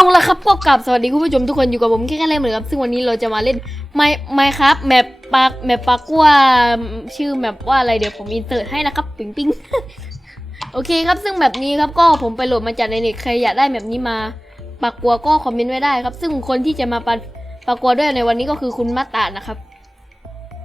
เอาละครับก็กลับสวัสดีคุณผู้ชมทุกคนอยู่กับผมแค่แค่เล่นเหมือนครับ ซึ่งวันนี้เราจะมาเล่นไม่ไม่ครับแมปปากแมปปากว่าชื่อแมปว่าอะไรเดี๋ยวผมอินเสิร์ตให้นะครับปิ๊งปิ๊งโอเคครับซึ่งแบบนี้ครับก็ผมไปโหลดมาจากในเน็ตใครอยากได้แบบนี้มาปากกัวก็คอมเมนต์ไว้ได้ครับ ซึ่งคนที่จะมาปันปากกัวด้วยในวันนี้ก็คือคุณมัตตานะครับ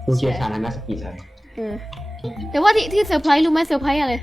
ผู้เชี่ยวชาญทางด้านสปีดเลยเออแต่ว่าที่ที่เซอร์ไพรส์รู้ไหมเซอร์ไพรส์อะไร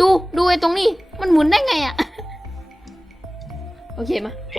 ดูดูไอ้ตรงนี้มันหมุนได้ไงอะ โอเคมาแหม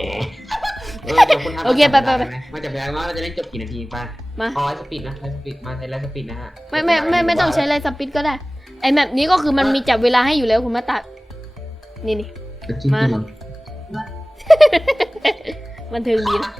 เออเดี๋ยวคุณทำโอเคไปไปไปมาจับเวลาว่าเราจะเล่นจบกี่นาทีไปมา ขอไลฟ์สปีดนะไลฟ์สปีดมาใช้ไลฟ์สปีดนะฮะไม่ไม่ไม่ไม่ต้องใช้อะไรสปิดก็ได้ ไอแมปนี้ก็คือมันมีจับเวลาให้อยู่แล้วคุณมาตัดนี่นี่จริงมาๆมันมันเทิงดีนะ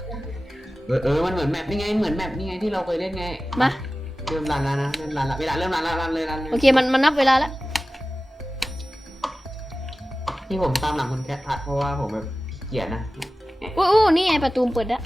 เออเออมันเหมือนแมปนี่ไงเหมือนแมปนี่ไงที่เราเคยเล่นไงมา เริ่มรันแล้วนะเริ่มรันแล้วเวลาเริ่มรันแล้วรันเลยรันเลยโอเคมันมันนับเวลาแล้วที่ผมตามหลังคุณแคทพัดเพราะว่าผมแบบ เกลียดนะอู้อู้นี่ไงประตูเปิดแล้ว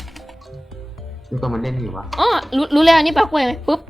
ดูตัวมันเล่นอยู่วะอ๋อรู้รู้แล้วอันนี้ปากกล้วยไงปุ๊บ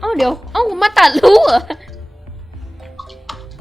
เอ้าเดี๋ยวเอ้าคุณมาตัดรู้เหรอ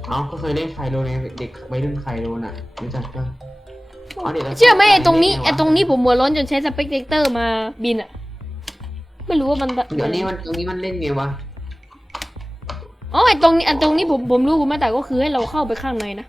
เอ้าก็เคยเล่นไคโรในเด็กวัยรุ่นไคโรน่ะรู้จักก็าดี๋ยวราเชื่อไหมไอตรงนี้เล่ไอตรงนี้ผมหัวร้อนจนใช้สเปกเตอร์มาบินอะไม่รู้ว่ามันเดี๋ยวนี้มันตรงนี้มันเล่นไงวะอ๋อไอตรงนี้ไอตรงนี้ผมผมรู้คุณมาตัดก็คือให้เราเข้าไปข้างในนะ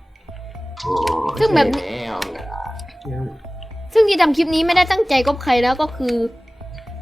ซึ่งแบบนี้ใช่แล้วซึ่งที่ทำคลิปนี้ไม่ได้ตั้งใจก๊อปใครนะก็คือ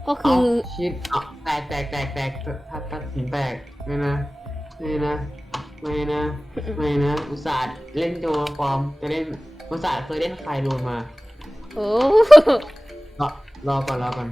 ก็คือเาชิดเอาแตกแตกแตกแตกถ้าถ้าถึงแตกไม่นะไม่นะไม่นะไม่นะอุตส่าห์เล่นโจฟอร์มจะเล่นอุตส่าห์เคยเล่นไคโรมาโอ้รอรอก่อนรอก่อน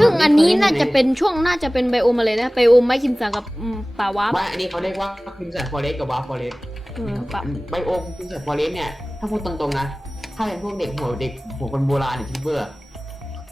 ซึ่งอันนี้น่าจะเป็นช่วงน่าจะเป็นไบโอมอะไรนะไบโอมไม้คิมสังกับอืมป่าวาร์ปว่าอันนี้เขาเรียกว่าคิมสันฟอเรสกับวาฟอเรสเออป่าไบโอมคิมสันฟอเรสเนี่ย ถ้าพูดตรงๆนะ ถ้าเป็นพวกเด็กหัวเด็กหัวคนโบราณหรือทิเบอร์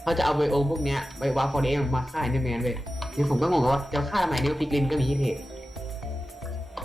เขาจะเอาไบโอมพวกเนี้ยไปวาฟอเรสมาฆ่าเนอร์แมนเลยนี่ผมก็งงว่าจะฆ่าทำไมเนี่ยพิกลินก็มีที่เท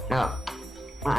แล้วอะ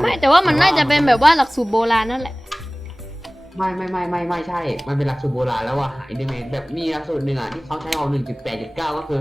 ไม่แต่ว่ามันน่าจะเป็นแบบว่าหลักสูตรโบราณนั่นแหละ ไม่ไม่ไม่ไม่ไม่ใช่ มันเป็นหลักสูตรโบราณแล้วว่าหาอินเดอร์แมนแบบมีหลักสูตรหนึ่งอะที่เขาใช้เอาหนึ่งจุดแปดจุดเก้าก็คือ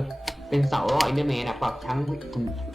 เป็นเสาล่ออินเดอร์แมนอะปรับชั้ง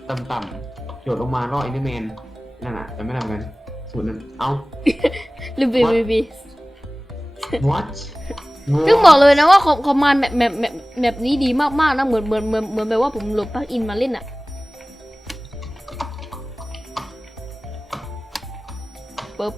ต่ำๆโยดลงมาล่ออินเดอร์แมน นั่นอะแต่ไม่ทำกันสูตรนั้นเอารีวิว What? รีวิว what ซึ่งบอกเลยนะว่าคอมคอมมานด์แบบแบบแบบแบบนี้ดีมากๆนะเหมือนเหมือนเหมือนเหมือนแบบว่าผมโหลดปลั๊กอินมาเล่นอะปึ๊บ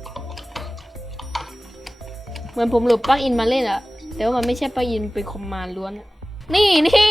เหมือนผมโหลดปลั๊กอินมาเล่นอะแต่ว่ามันไม่ใช่ปลั๊กอินเป็นคอมมานด์ล้วนอะนี่นี่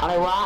อะไรวะ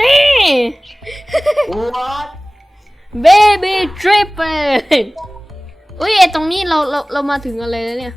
นี่ what baby triple อุ้ยไอตรงนี้เราเราเรามาถึงอะไรแล้วเนี่ย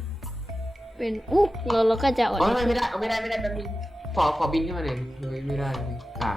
เป็นอู้เราเราก็จะอดเอาไม่ไม่ได้เอาไม่ได้ไม่ได้แป๊บนึงขอขอบินขึ้นมาหน่อยไม่ไม่ได้ไม่อะ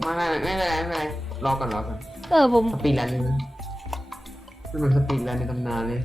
ไม่ไม่ไม่ไม่เป็นไรไม่เป็นไรรอก่อนรอก่อนเออผมสปีดแลนด์เลยนะนี่มันสปีดแลนด์ในตำนานเลย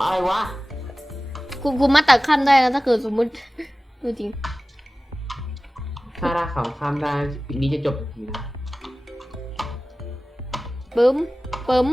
อะไรวะคุณคุณมาตัดขั้นได้นะถ้าเกิดสมมุติดูจริง ถ้าราเขาข้ามได้ปีนี้จะจบทีนะปึ้มปึ้ม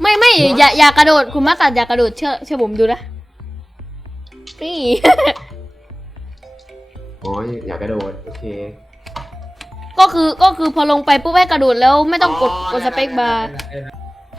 ไม่ไม่อย่าอย่ากระโดดคุณมาตัดอย่ากระโดดเชื่อเชื่อผมดูนะนี่โอ้ยอยากกระโดด โอเคก็คือก็คือพอลงไปปุ๊บให้กระโดดแล้วไม่ต้องกดกดสเปคบาร์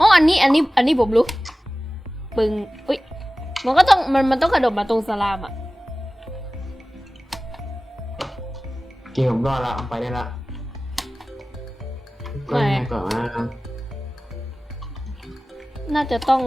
อ๋ออันนี้อันนี้อันนี้ผมรู้ ปึ้งอุ้ยมันก็ต้องมันมันต้องกระโดดมาตรงสลามอะ กมผมรอดละเอาไปได้ละไม่ก็ยังไงก่อนนะน่าจะต้อง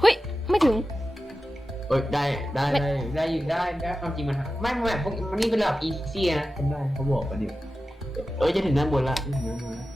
เฮ้ยไม่ถึง เอ้ยได้ได้ไม่ ได้ได้อยู่ได้ได้ความจริงมันทำไม่ไม่พวกมันนี่เป็นระดับอีซี่นะทำได้เขาบอกกันอยู่เอ้ยจะถึงด้านบนละจะถึงด้านบนละ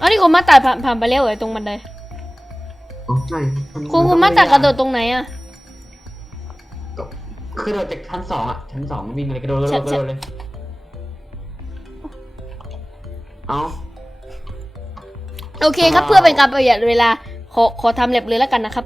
อ๋อนี่คุณมาตัดผ่านผ่านไปแล้วเหรอตรงบันไดอ๋อไม่นคุณคุณมาตัดกระโดดตรงไหนอะคือกระโดดจากชั้นสองอะชั้นสองวิ่งอะไรกระโดดกระโดดกระโดดเลย เอา โอเคครับเพื่อเป็นการประหยัดเวลา ขอขอทำแลบเลยแล้วกันนะครับ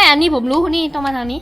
ม่ไม่ไม่อันนี้ผมรู้นี่ต้องมาทางนี้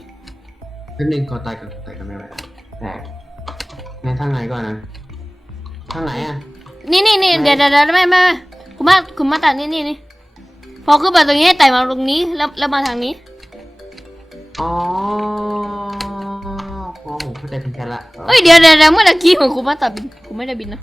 นิดนึงก่อนตายก่อนตายกันไม่ไหวแต่ในทางไหนก่อนนะทางไหนอะ นี่นี่นี่ไหนเดี๋ยวเดี๋ยวเดี๋ยวไม่ไม่ไม่คุณมาคุณมาตัดนี่นี่นี่พอขึ้นไปตรงนี้ให้ไต่มาตรงนี้แล้วแล้วมาทางนี้ อ๋อพอผมเข้าใจคุณแค่ละเอ้ยเดี๋ยวเดี๋ยวเดี๋ยวเมื่อกี้เหมือนคุณมาตัดบินคุณไม่ได้บินนะ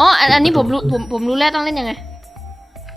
อ๋ออันอันนี้ผมรู้ผมผมรู้แล้วต้องเล่นยังไง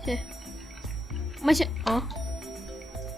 ใช่ไม่ใช่ อ๋อ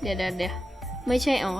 เดี๋ยวเดี๋ยวเดี๋ยวไม่ใช่ อ๋อ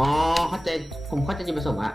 อ๋อ เข้าใจ ผมเข้าใจจุดประสงค์อะ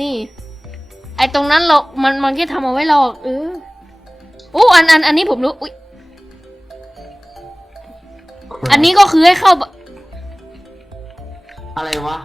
นี่ ไอตรงนั้นเรามันมันแค่ทำเอาไว้หลอก เอออู้อันอันอันนี้ผมรู้อุ้ยอันนี้ก็คือให้เข้า อะไรวะ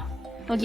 โอเค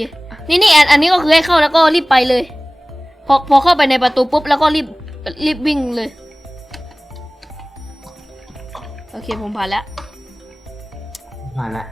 นี่นี่อันอันนี้ก็คือให้เข้าแล้วก็รีบไปเลย พอพอเข้าไปในประตูปุ๊บแล้วก็รีบรีบวิ่งเลย โอเคผมผ่านแล้วผ่านละ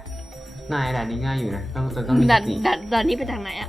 นายด่านนี้ง่ายอยู่นะ ต้องต้องต้องมีสด่านติด่านด่านนี้ไปทางไหนอะ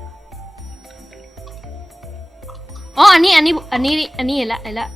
อ๋ออันนี้อันนี้อันนี้อันนี้เห็นละเห็นละ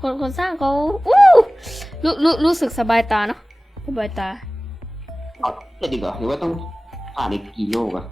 คนคนสร้างเขาอู้รู้รู้รู้สึกสบายตาเนาะสบายตา เอาจะดีกว่าหรือว่าต้องผ่านอีกกี่โลกอะ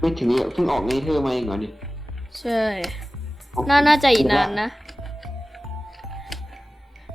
ไม่ถึงเนี่ยเพิ่งออกในเธอมาเองเหรอดิใช่ น่าน่าจะอีกนานนะ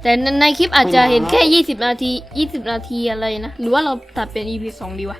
แต่ในในคลิปอาจจะเห็นแค่ยี่สิบนาทียี่สิบนาทีอะไรนะ หรือว่าเราตัดเป็น EP สองดีวะ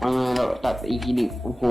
เออเราตัดไปอีกทีหนึ่งโอ้โห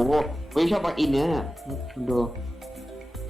ไม่ชอบปลักอินเนี่ยดู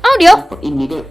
เอ้าเดี๋ยว ปลักอินนี้ด้วย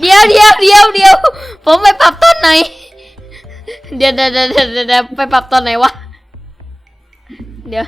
เดี๋ยวเดี๋ยวเดี๋ยวเดี๋ยวผมไปปรับตอนไหนเดี๋ยว เดี๋ยวเดี๋ยวเดี๋ยวเดี๋ยวไปปรับตอนไหนวะ เดี๋ยว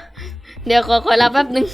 เดี๋ยวขอขอรับแป๊บหนึ่ง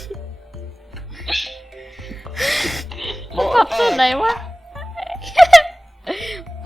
ปรับตอนไหนวะ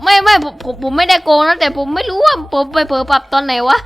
ไม่ไม่ผมผมผมไม่ได้โกงนะแต่ผมไม่รู้ว่าผมไปเผลอปรับตอนไหนวะ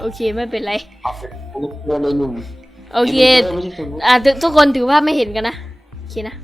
โอเคไม่เป็นไรเรือเลยหนุ่มโอเคไม่ใช่สมมติอ่าทุกทุกคนถือว่าไม่เห็นกันนะ โอเคนะ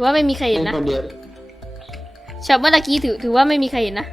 ถือว่าไม่มีใครเห็นนะคนเดียวชอบเมื่อตะกี้ถือถือว่าไม่มีใครเห็นนะ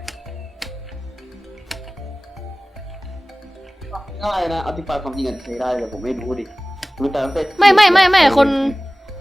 ง่ายนะอธิบายความจริงกันใช้ได้แต่ผมไม่รู้ดิรู้แต่ตั้งแต่ไม่ไม่ไม่ไม่คน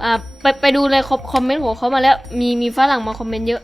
อ่าไปไปดูเลยคอมคอมเมนต์ของเขามาแล้ว มีมีฝรั่งมาคอมเมนต์เยอะ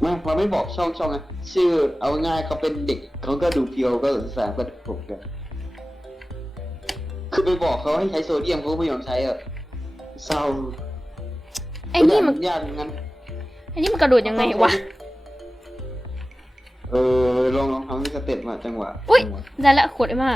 ไม่เขาไม่บอกช่องช่องไงชื่อเอาง่ายเขาเป็นเด็กเขาก็ดูเพียวก็สงสารก็ผมกันคือไปบอกเขาให้ใช้โซเดียมเขาก็ไม่ยอมใช้อะเศร้า ไอ้นี่มันยากงั้นไอ้นี่มันกระโดดยังไงวะ เออลองลองทำที่สเต็ปมาจังหวะอุ๊ยจังหวะได้ละกดไอ้มา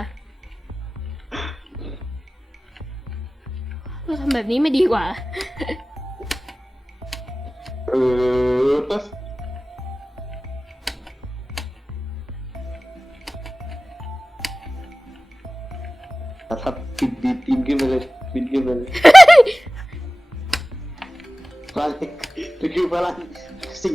เราทำแบบนี้ไม่ดีกว่า เออ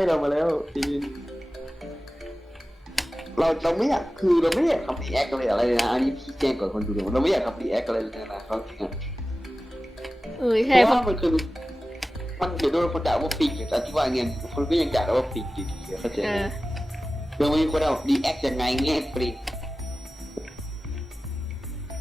ให้เรามาแล้วจริงเราเราไม่อยากคือเราไม่อยากทำรีแอคอะไรอะไรเลยนะอันนี้พี่แจ้งก่อนคนดูเลยเราไม่อยากทำรีแอคอะไรเลยนะเขาจริงอะเออเพใช่ราะเพราะว่ามันคือมันเดี๋ยวโดนคนด่าว่าปิงแต่อธิบายเงินคนก็ยังด่าเราว่าปิงอยู่ดีเข้าใจเอไหมอเรื่องมีคนเอารีแอคยังไงแง่ปริง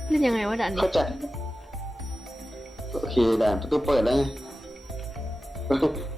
เล่นยังไงวะด่านนี้เข้าใจโอเคด่านประตูเปิดแล้วไง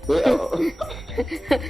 เฮ้ยเอา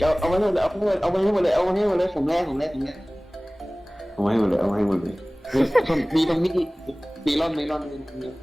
เอาเอาไว้เลยเอาไว้เลยเอาไว้ให้หมดเลยเอาไว้ให้หมดเลยผมแรกผมแรกผมแรกเอาไว้ให้หมดเลยเอาไว้ให้หมดเลยมีตรงนี้มีร่อนมีร่อนมีร่อน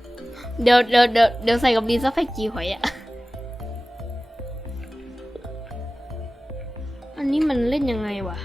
เดี๋ยวเดี๋ยวเดี๋ยวเดี๋ยวใส่กับดีซักแพ็กจีหอยอะอันนี้มันเล่นยังไงวะ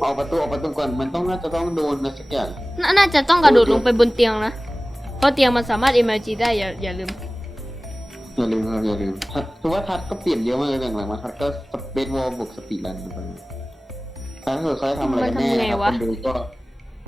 เอาประตูเอาประตูก่อนมันต้องน่าจะต้องโดนนะสักอย่างนาน่าจะต้องกระโดดลงไปบนเตียงนะเพราะเตียงมันสามารถ MLG ได้อย่าอย่าลืม อย่าลืมครับอย่าลืมทัดคือว่าทัดก็เปลี่ยนเยอะมากเลยหลังๆมาทัดก็สเปซวอลบวกสปีดรันไปถ้าเกิดเขาจะทำอะไรกันแน่นะครับคนดูก็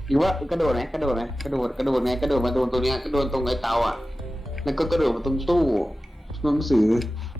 หรือว่ากระโดดไหมกระโดดไหมกระโดดกระโดดไหมกระโดดมาโดนตรงเนี้ยกระโดดตรงไอ้เตาอะ แล้วก็กระโดดมาตรงตู้หนังสือ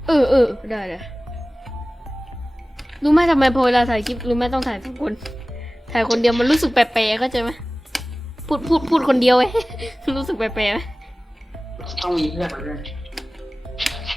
เออเออได้เลยรู้ไหมทำไมพอเวลาถ่ายคลิปรู้ไหมต้องถ่ายสองคน ถ่ายคนเดียวมันรู้สึกแปลกๆเข้าใจไหมพูดพูดพูดคนเดียวไว้รู้สึกแปลกๆไหมต้องมีเพื่อนมาด้วย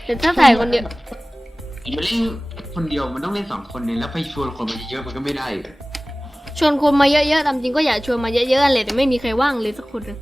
แต่ถ้าถ่ายคนเดียวมันเล่นคนเดียวมันต้องเล่นสองคนเนี่ยแล้วไปชวนคนมาเยอะมันก็ไม่ได้ชวนคนมาเยอะๆตามจริงก็อยากชวนมาเยอะๆเลยแต่ไม่มีใครว่างเลยสักคนหนึง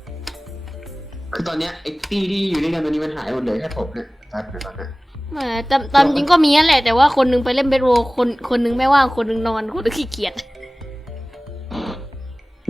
คือตอนเนี้ยไอ้ตี้ที่อยู่ด้วยกันตอนนี้มันหายหมดเลยแค่ผมเนี่ยตอนนี้ตอนนี้แหมตามตามจริงก็มีนั่นแหละแต่ว่าคนหนึงไปเล่นเบสโรคนคนหนึงไม่ว่างคนหนึงนอนคนหนึงขี้เกียจ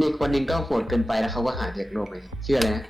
นี่คนหนึงก็โหดเกินไปแล้วเขาก็หายจากโลกไปชื่ออะไรนะ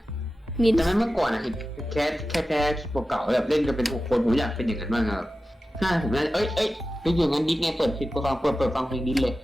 มินแต่นั้นเมื่อก่อนอะเห็นแค่แค่แค่คลิปเก่าๆแบบเล่นกันเป็นหกคนผมอยากเป็นอย่างนั้นบ้างครับน่าผมน่าเอ้ยเอ้ยไปอยู่งั้นดิสไงเปิดคลิปฟังเปิดเปิดฟังเพลงดิสเลย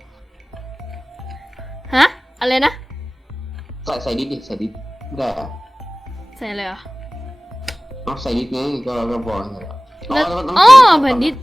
ฮะอะไรนะใส่ใส่ดิสดิใส่ดิสได้อะใส่อะไรอะเอาใส่ดิสไงก็เราก็บอกให้เราแล้วเราก็ต้องอ๋อเปลี่ยแผ่นดิน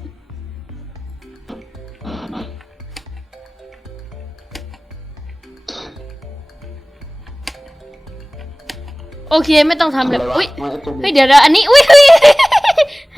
โอเคไม่ต้องทำเลยะไรวะอุ้ยไม่ไอ้ตัวเฮ้ยเดี๋ยวเดี๋ยวอันนี้อุ้ยเฮ้ย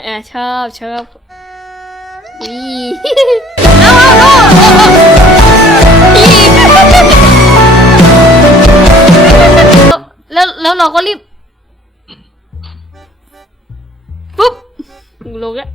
อ่าชอบชอบอุ้ยเอาเอาเอาอีแล้วแล้วเราก็รีบปุ๊บลงอะ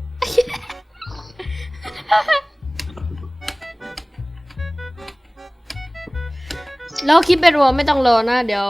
แล้วคลิปเป็นรัวไม่ต้องรอนะ เดี๋ยว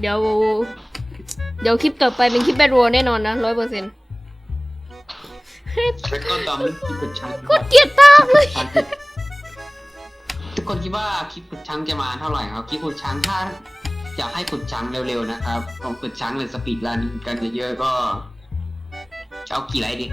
เดี๋ยว เดี๋ยวคลิปต่อไปเป็นคลิปแบดรัวแน่นอนนะร้อยเปอร์เซ็นต์เป็นต้นตอมคลิปขุดช้างก็เกลียดตามเลย ทุกคนคิดว่าคลิปขุดช้างจะมาเท่าไหร่ครับคลิปขุดช้างถ้าอยากให้ขุดช้างเร็วๆนะครับลองขุดช้างเลยสปีดรันกันเยอะๆก็จะเอากี่ไลค์ดิ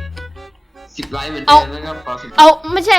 สิบไลค์เหมือนเดิมนะครับขอสิบเอาไม่ใช่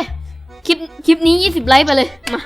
คลิปคลิปนี้ยี่สิบไลค์ไปเลยมา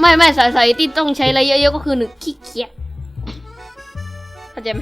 ไม่ไม่สายสายที่ต้องใช้ไลค์เยอะๆก็คือหนึ่งขี้เกียจเข้าใจไหม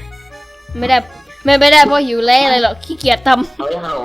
ไม่ได้ไม่ไม่ได้เพราะหิวไลค์อะไรหรอกขี้เกียจทเฮ้ยฮัลโหล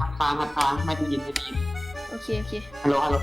ฮัดฟังฮัดฟังไม่ได้ยินไม่ได้ยินำโอเคโอเค ฮัลโหลฮัลโหล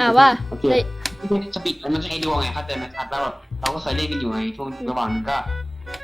อ่าว่าโอเคได้สปีดมันใช้ดวงไงครับแต่ไหมครับแล้วแบบเราก็เคยเล่นกันอยู่ไงช่วงระหว่างนั้นก็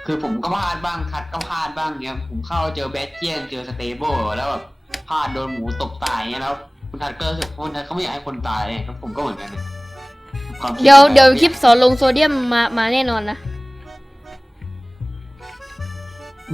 คือผมก็พลาดบ้างคัดก็พลาดบ้างเนี้ยผมเข้าเจอแบทเจียนเจอสเตเบิลแล้วแบบพลาดโดนหมูตกตายเงี้ยแล้วคุณทัดก็รู้สึกว่าคุณทัดเขาไม่อยากให้คนตายแล้วผมก็เหมือนกันนะความคิเดี๋ยวแบบเดี๋ยวคลิปสอนลงโซเดียมมามาแน่นอนนะ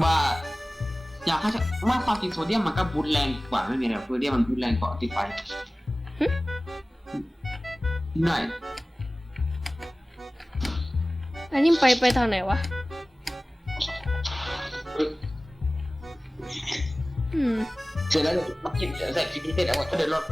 ว่าอยากให้ว่าความจริงโซเดียมมันก็บูตแรงกว่าไม่มีอะไรหรอกโซเดียมมันบูตแรงกว่าติดไฟหน่อยอันนี้ไปไปทางไหนวะอืมเสร็จแล้วเดี๋ยวมากินเสร็จใส่คลิปนี้เสร็จแล้วก็เดินรถ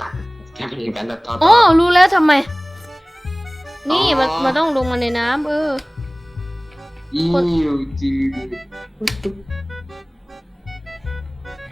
ตัดแค่เป็นการตัดต่ออ๋อรู้แล้วทำไม นี่มันอ๋อมันต้องลงมาในน้ำเออ อิวจี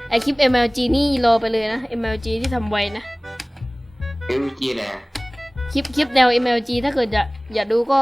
ไอคลิป MLG นี่รอไปเลยนะ MLG ที่ทำไว้นะอิวจีแหละคลิปคลิปแนว MLG ถ้าเกิดอยากอยากดูก็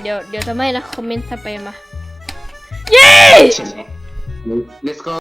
เดี๋ยวเดี๋ยวทำให้นะ คอมเมนต์สเปมมาเย้ใช่ไหม let's go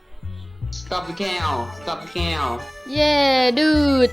stop the cow stop the cow เย้ดูด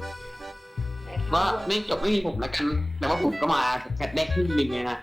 ว่าไม่จบไม่มีผมแล้วกัน แต่ว่าผมก็มาแคทแดกขึ้นลิงเลยนะ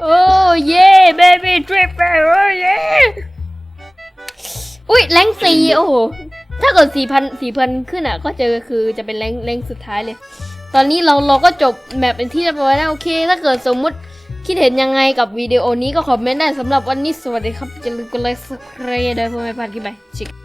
โอ้เย้เบบี้ทริปไปโอ้เย้อุ้ยแรงสี่โอ้โห ถ้าเกิดสี่พันสี่พันขึ้นอะ ก็เจอคือจะเป็นแรงแรงสุดท้ายเลย ตอนนี้เราเราก็จบแมปเป็นที่เรียบร้อยแล้วโอเค ถ้าเกิดสมมุติคิดเห็นยังไงกับวิดีโอนี้ก็คอมเมนต์ได้สำหรับวันนี้สวัสดีครับอย่าลืมกดไลค์สักครั้งด้วยเพื่อไม่พลาดคลิปใหม่ชิค